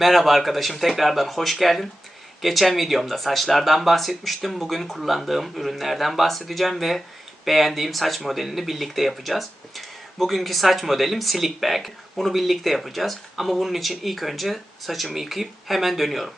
Merhaba arkadaşım tekrardan hoş geldin. Geçen videomda saçlardan bahsetmiştim. Bugün kullandığım ürünlerden bahsedeceğim ve beğendiğim saç modelini birlikte yapacağız. Bugünkü saç modelim Slick Back. Bunu birlikte yapacağız. Ama bunun için ilk önce saçımı yıkayıp hemen dönüyorum.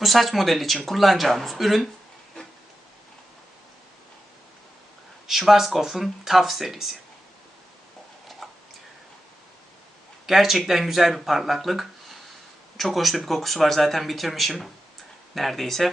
Bu saç modeli için kullanacağımız ürün Schwarzkopf'un Tough serisi. Gerçekten güzel bir parlaklık. Çok hoş da bir kokusu var. Zaten bitirmişim. Neredeyse.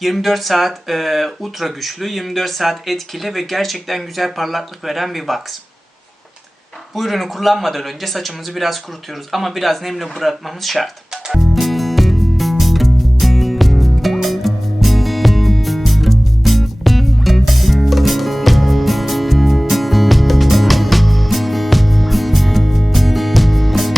24 saat e, ultra güçlü, 24 saat etkili ve gerçekten güzel parlaklık veren bir wax. Bu ürünü kullanmadan önce saçımızı biraz kurutuyoruz ama biraz nemli bırakmamız şart.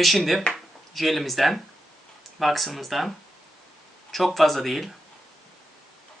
Ve şimdi jelimizden, wax'ımızdan çok fazla değil,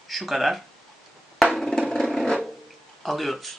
şu kadar alıyoruz.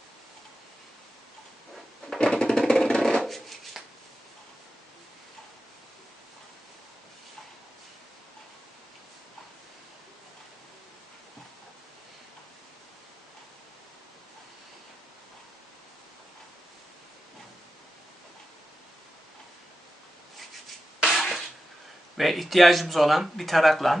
Ve ihtiyacımız olan bir tarakla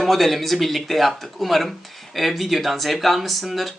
İşte modelimizi birlikte yaptık. Umarım e, videodan zevk almışsındır.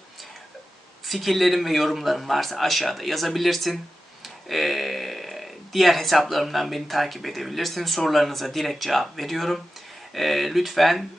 Fikirlerin ve yorumların varsa aşağıda yazabilirsin. E, diğer hesaplarımdan beni takip edebilirsin. Sorularınıza direkt cevap veriyorum. E, lütfen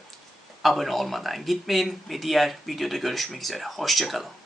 abone olmadan gitmeyin ve diğer videoda görüşmek üzere. Hoşçakalın.